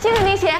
谢谢林姐。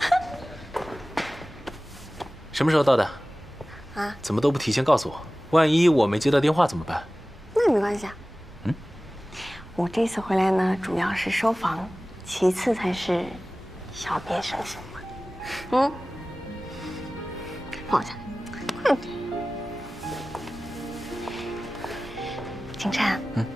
什么时候到的？啊？怎么都不提前告诉我？万一我没接到电话怎么办？那也没关系啊。嗯，我这次回来呢，主要是收房，其次才是小别胜新婚。嗯，放下，快点。景琛，嗯，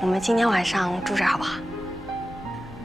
我们今天晚上住这儿好不好？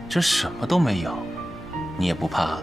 这什么都没有，你也不怕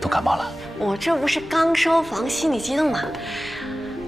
冻感冒了？我这不是刚收房，心里激动嘛。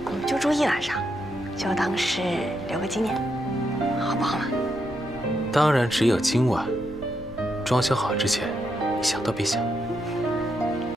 我们就住一晚上，就当是留个纪念，好不好嘛？当然只有今晚。装修好之前，你想都别想。